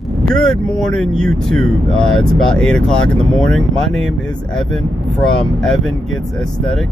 Good morning, YouTube. Uh, it's about 8 o'clock in the morning. My name is Evan from Evan Gets Aesthetic.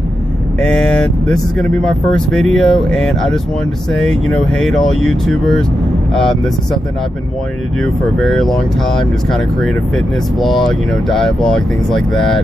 And this is going to be my first video. And I just wanted to say, you know, hey to all YouTubers. Um, this is something I've been wanting to do for a very long time. Just kind of create a fitness vlog, you know, diet vlog, things like that.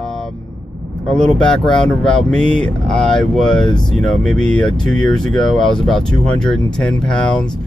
Um, a little background about me. I was, you know, maybe uh, two years ago, I was about 210 pounds.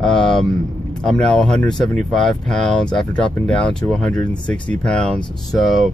Um, I'm now 175 pounds after dropping down to 160 pounds. So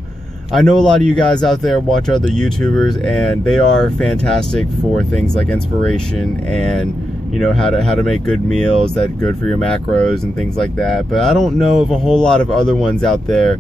I know a lot of you guys out there watch other YouTubers and they are fantastic for things like inspiration and you know how to how to make good meals that good for your macros and things like that. But I don't know of a whole lot of other ones out there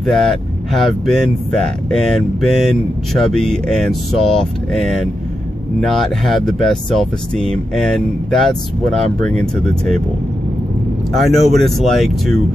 that have been fat and been chubby and soft and not had the best self-esteem and that's what I'm bringing to the table. I know what it's like to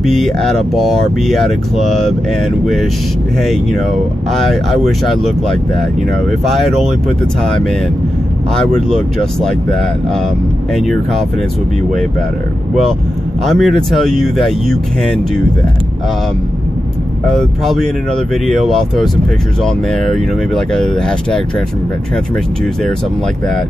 be at a bar, be at a club, and wish, hey, you know, I, I wish I looked like that. You know, if I had only put the time in, I would look just like that, um, and your confidence would be way better. Well, I'm here to tell you that you can do that. Um, uh, probably in another video, I'll throw some pictures on there, you know, maybe like a hashtag transform, Transformation Tuesday or something like that,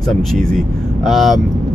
something cheesy. Um,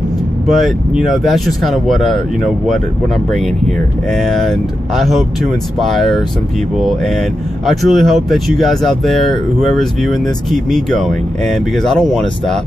but you know that's just kind of what I, you know what what I'm bringing here, and I hope to inspire some people, and I truly hope that you guys out there, whoever's viewing this, keep me going, and because I don't want to stop.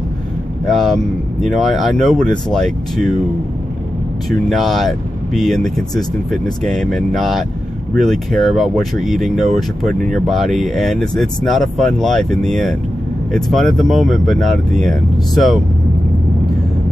Um, you know, I, I know what it's like to to not be in the consistent fitness game and not really care about what you're eating, know what you're putting in your body, and it's it's not a fun life in the end. It's fun at the moment, but not at the end. So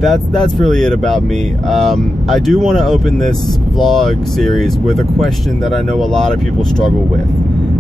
that's that's really it about me. Um, I do want to open this vlog series with a question that I know a lot of people struggle with,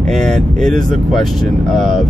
and it is the question of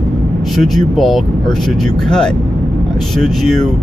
should you bulk or should you cut? Should you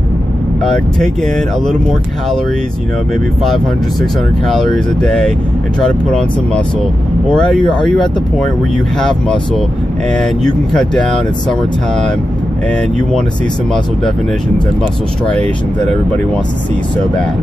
uh, take in a little more calories, you know, maybe 500, 600 calories a day, and try to put on some muscle? Or are you are you at the point where you have muscle and you can cut down? It's summertime and you want to see some muscle definitions and muscle striations that everybody wants to see so bad.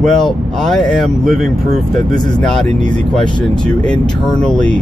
Well, I am living proof that this is not an easy question to internally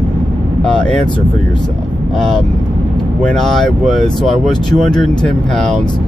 uh, answer for yourself. Um, when I was, so I was 210 pounds.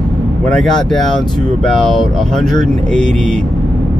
When I got down to about 180,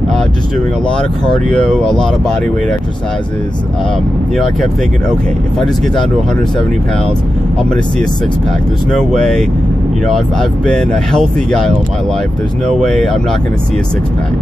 uh, just doing a lot of cardio, a lot of body weight exercises. Um, you know, I kept thinking, okay, if I just get down to 170 pounds, I'm going to see a six pack. There's no way, you know, I've, I've been a healthy guy all my life. There's no way I'm not going to see a six pack.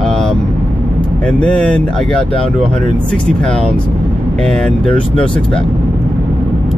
Um, and then I got down to 160 pounds and there's no six pack.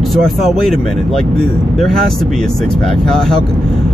So I thought, wait a minute, like the, there has to be a six pack. How, how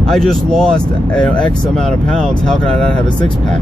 I just lost X amount of pounds. How can I not have a six pack?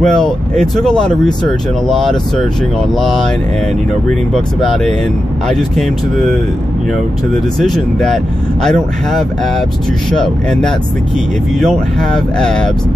Well, it took a lot of research and a lot of searching online and you know reading books about it and I just came to the you know to the decision that I don't have abs to show and that's the key. If you don't have abs,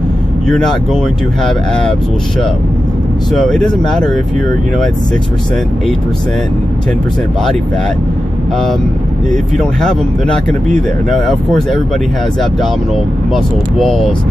you're not going to have abs will show. So it doesn't matter if you're you know at 6%, 8%, and 10% body fat. Um, if you don't have them, they're not going to be there. Now, of course, everybody has abdominal muscle walls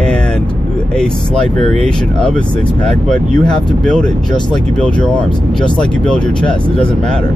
and a slight variation of a six pack, but you have to build it just like you build your arms, just like you build your chest. It doesn't matter.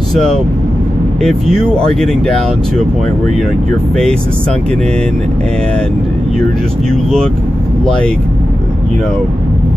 So if you are getting down to a point where you know your face is sunken in and you're just you look like you know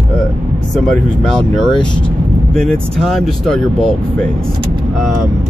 uh, somebody who's malnourished, then it's time to start your bulk phase. Um,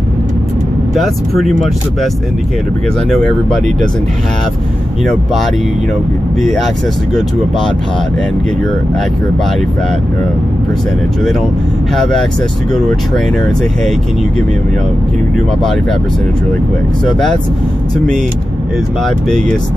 that's pretty much the best indicator because I know everybody doesn't have, you know, body, you know, the access to go to a bod pod and get your accurate body fat uh, percentage, or they don't have access to go to a trainer and say, hey, can you give me, you know, can you do my body fat percentage really quick? So that's to me is my biggest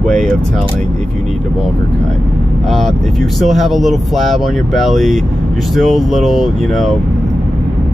way of telling if you need to bulk or cut. Uh, if you still have a little flab on your belly, you're still a little, you know,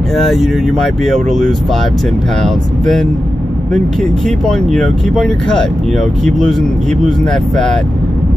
yeah, you you might be able to lose five, ten pounds, then then keep on you know keep on your cut. You know, keep losing keep losing that fat,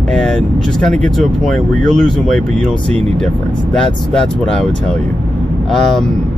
and just kind of get to a point where you're losing weight, but you don't see any difference. That's that's what I would tell you. Um,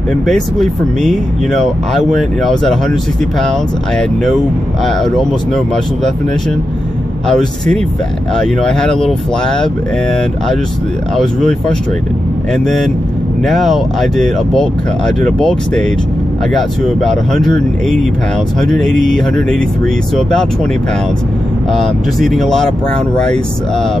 and basically for me, you know, I went, you know, I was at 160 pounds. I had no, I had almost no muscle definition. I was skinny fat. Uh, you know, I had a little flab and I just, I was really frustrated. And then now I did a bulk cut. I did a bulk stage. I got to about 180 pounds, 180, 183, so about 20 pounds. Um, just eating a lot of brown rice, uh,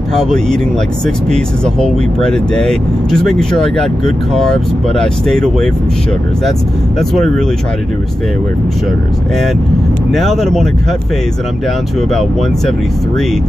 probably eating like six pieces of whole wheat bread a day, just making sure I got good carbs, but I stayed away from sugars. That's that's what I really try to do is stay away from sugars. And now that I'm on a cut phase and I'm down to about 173,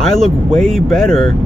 I look way better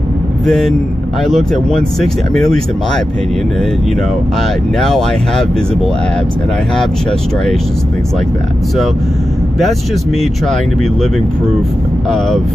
than I looked at 160. I mean, at least in my opinion, and, you know, I now I have visible abs and I have chest striations and things like that. So that's just me trying to be living proof of,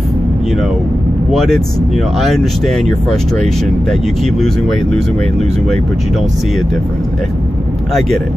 you know, what it's, you know, I understand your frustration that you keep losing weight, losing weight, and losing weight, but you don't see a difference. Eh, I get it.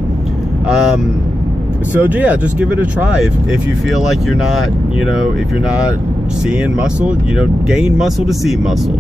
Um, so yeah, just give it a try. If, if you feel like you're not, you know, if you're not seeing muscle, you know, gain muscle to see muscle.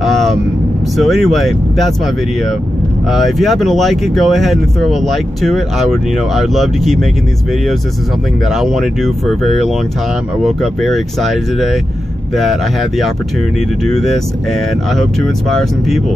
Um, so anyway, that's my video. Uh, if you happen to like it, go ahead and throw a like to it. I would, you know, I would love to keep making these videos. This is something that I want to do for a very long time. I woke up very excited today that I had the opportunity to do this and I hope to inspire some people.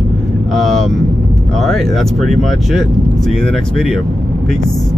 Um, all right, that's pretty much it. See you in the next video. Peace.